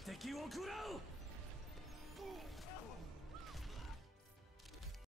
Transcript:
敵を食らう。